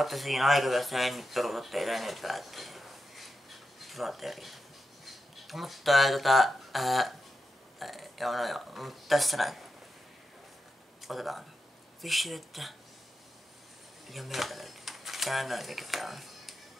Ootte siinä aikavässä en nyt peruta teitä enempää, että Fronteri. Mutta tota, ää, joo no joo, mutta tässä näin. Otetaan vishyvettä ja meiltä löytyy. Tää näin mikä tää on.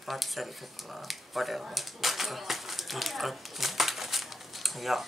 Patseri, suklaa, padelma, kukka, kitkattu ja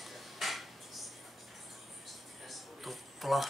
tupla,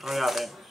rojavin.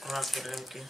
Suklaakin löytyy.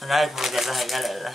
No näitä mulla vielä vähän jäljellä.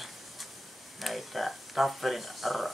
Näitä Tafferin ra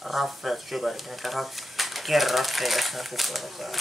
Raffelt Sugarit, näitä ra kerraffeja, jossa on suklaata päällä.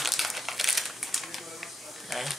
Näin.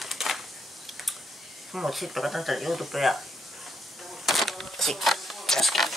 Mut sitten katsotaan tätä YouTubea sitten äsken,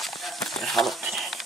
jos haluatte nähdä.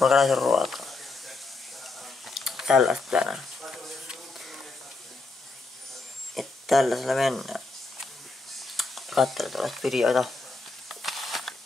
Minkälaisen ruokaa? Tällaista tänään. Et tällaisella mennään. Kattelen tuollaista videoita.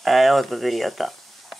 Ää, videota.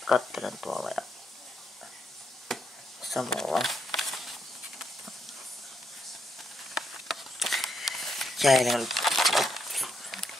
Kattelen tuolla ja samalla. Ja eilen oli,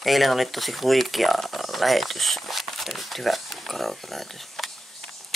eilen oli tosi huikea lähetys. Eli hyvä karaoke-lähetys.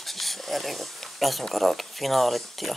Siis eli SM karaoke-finaalit ja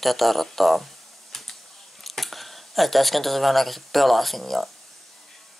tätä rataa. Näitä äsken tässä vähän aikaisemmin pelasin ja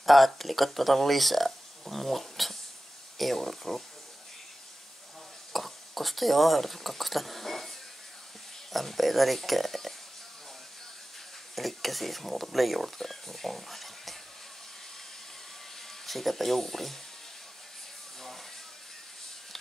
ajattelin katsoa lisää, mutta Euro kakkosta, joo, Euro kakkosta MP, eli Eli siis muuta Playworld online. Siitäpä juuri.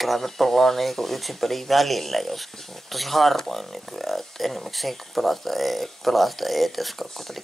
Me pelaan niinku yksin peli välillä joskus, mutta tosi harvoin nykyään. Et enimmäkseen kun pelaa sitä, e, pelaa sitä ETS 2, eli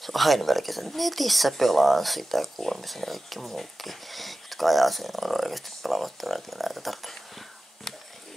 se on aina melkein netissä pelaan sitä kuulemma, missä ne kaikki muutkin, jotka ajaa sen on oikeasti pelaamatta näitä tarpeita.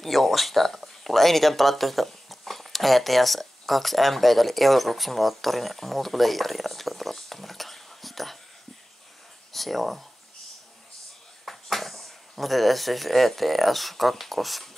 Joo, sitä tulee eniten pelattu sitä ETS kaksi MP eli Eurosimulaattorin multiplayeria tulee pelattu melkein sitä. Se on. Mutta siis ETS 2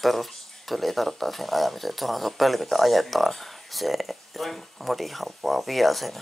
perusteli tarkoittaa sen ajamiseen, että se on peli, mitä ajetaan. Se modihan vaan vie sen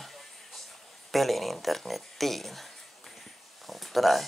pelin internettiin. Mutta näin.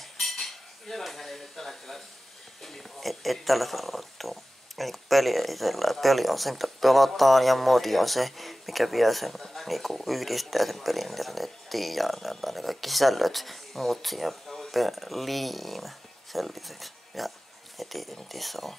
Et, et tällä tavalla niin peli, peli on se, mitä pelataan ja modi on se, mikä vie sen, niin kuin yhdistää sen pelin internettiin ja ne kaikki sisällöt muut siihen peliin sen lisäksi. Ja heti netissä on.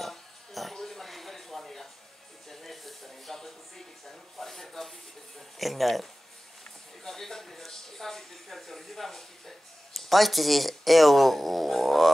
Ja, näin. Eli näin. Paitsi siis EU,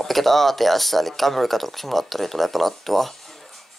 mikä ATS, eli American Truck Simulatori tulee pelattua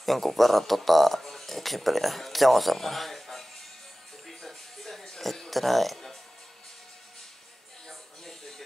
jonkun verran tota, yksin pelinä. Se on semmonen. Että näin.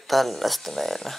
Tällaista meillä.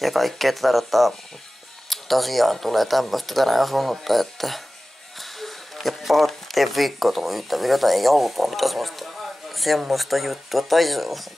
Ja kaikkea tarvitaan tosiaan tulee tämmöstä tänään sunnuntai, että ja pahoitteen viikkoa tullut yhtä videota, ei ollutkaan mitään semmoista semmoista juttua. Tai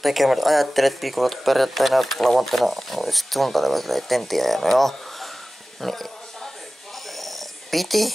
tekemään, ajattelet viikolla perjantaina, lauantaina, sitten sunnuntaina että en tiedä. No joo. Niin, piti.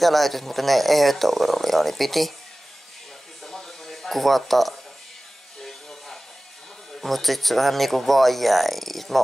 Ja lähetys, mutta ne ei overallia, niin piti kuvata. Mutta sitten se vähän niinku vaan jäi. Mä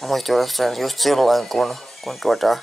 muistin sen just silloin, kun, kun tuota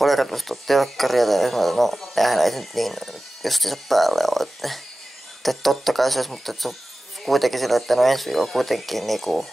oli katsostu telkkaria tai no, eihän näitä nyt niin justiinsa päälle ole. Että, että totta kai se olisi, mutta se on kuitenkin sillä, että no ensi viikolla kuitenkin niinku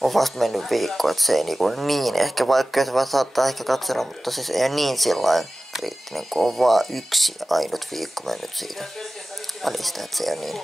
on vasta mennyt viikko, että se ei niinku niin ehkä, vaikka jos vaan saattaa ehkä katsella, mutta siis ei niin sillä kriittinen, kun on vaan yksi ainut viikko mennyt siitä välistä, että se on niin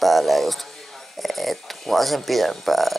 päällä just, että vaan sen pidempään,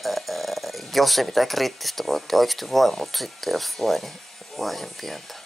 jos ei mitään kriittistä voi, että oikeasti voi, mutta sitten jos voi, niin vai sen pidempään.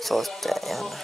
Se sitten ihan näin.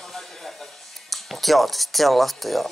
Mut joo, sitten sellaista ja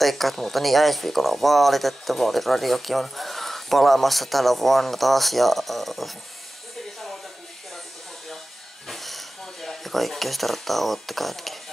veikkaat muuta. Niin ensi viikolla on vaalit, että vaaliradiokin on palaamassa tällä vuonna taas ja ja kaikkea sitä rattaa oottakaa hetki.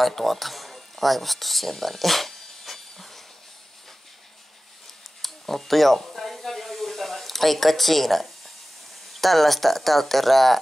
Noin tuota aivostus siihen väliin. Mutta joo, ei kai siinä. Tällaista tältä erää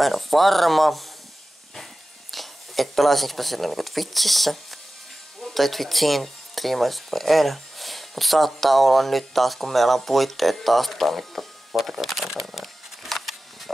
en ole varma, että pelaisinko sillä niinku Twitchissä tai Twitchiin striimaisi vai en. Mutta saattaa olla nyt taas, kun meillä on puitteet taas nyt, no,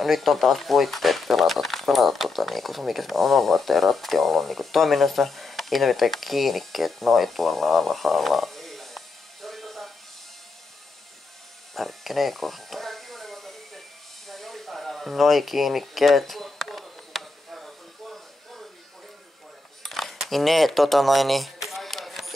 nyt on taas puitteet pelata, pelata tota, niinku, se mikä se on ollut, että ei ratti on ollut niinku, toiminnassa. Niitä mitä kiinnikkeet noin tuolla alhaalla. Härkkenee kohta. Noi kiinnikkeet. Niin ne tota noin niin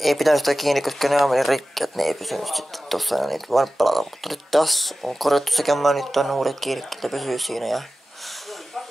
ei pitänyt sitä kiinni, koska ne on meni rikki, että ne ei pysynyt sitten tossa ja niitä voin pelata. Mutta nyt taas on korjattu sekä mä nyt on uudet kiinnikkeet pysyy siinä ja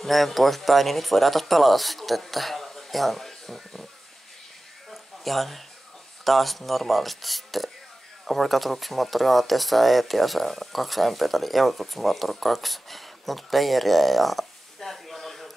näin poispäin, niin nyt voidaan taas pelata sitten, että ihan, ihan taas normaalisti sitten American Truck Simulator ATS ja ETS 2 MP eli Euro Truck Simulator 2 multiplayeria ja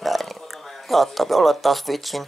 näin. Niin saattaa olla taas Switchin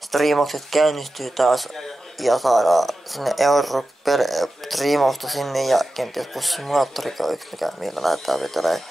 striimaukset käynnistyy taas ja saadaan sinne euro per striimausta sinne ja kenties bussimaattorika yksi mikä millä lähdetään vetelee.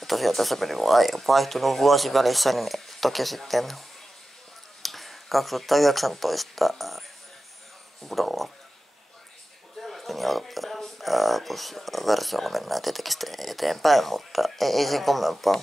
Ja tosiaan tässä meni vaihtunut vuosi välissä, niin toki sitten 2019 vuodella niin versiolla mennään tietenkin sitten eteenpäin, mutta ei, ei sen kummempaa.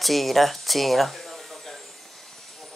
Siinä, siinä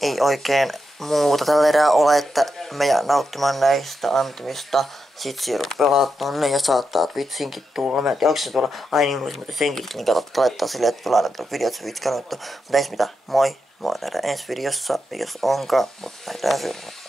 ei oikein muuta tällä erää ole, että me jää nauttimaan näistä antimista. Sit siirry pelaa tonne ja saattaa vitsinkin tulla. Mä en tiedä, onko se tuolla, ai niin, mutta senkin, niin katsot laittaa silleen, että pelaa näitä videot, se vitsi Mutta ei mitä, moi, moi nähdään ensi videossa, se onkaan, mutta nähdään silloin.